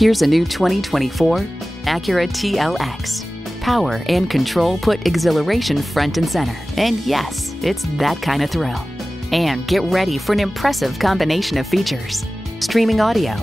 Here's a new 2024 Acura TLX. Power and control put exhilaration front and center. And yes, it's that kind of thrill. And get ready for an impressive combination of features streaming audio,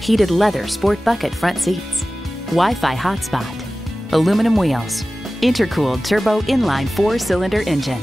heated leather sport bucket front seats, Wi Fi hotspot, aluminum wheels, intercooled turbo inline four cylinder engine,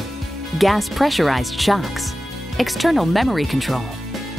gas pressurized shocks, external memory control,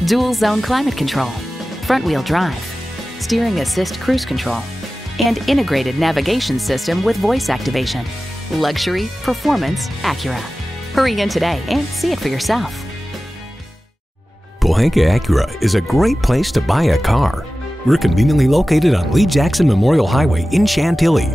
dual zone climate control, front wheel drive, steering assist cruise control, and integrated navigation system with voice activation. Luxury, performance, Acura. Hurry in today and see it for yourself. Pohanka Acura is a great place to buy a car. We're conveniently located on Lee Jackson Memorial Highway in Chantilly